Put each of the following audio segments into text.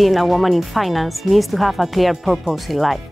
being a woman in finance means to have a clear purpose in life.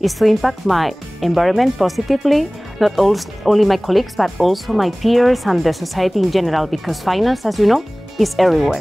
It's to impact my environment positively, not only my colleagues, but also my peers and the society in general, because finance, as you know, is everywhere.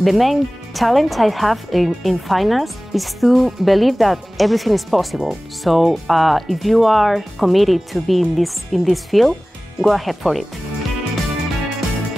The main challenge I have in, in finance is to believe that everything is possible. So uh, if you are committed to be in this, in this field, go ahead for it.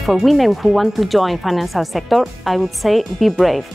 For women who want to join financial sector, I would say be brave.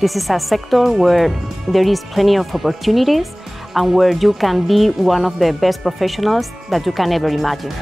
This is a sector where there is plenty of opportunities and where you can be one of the best professionals that you can ever imagine.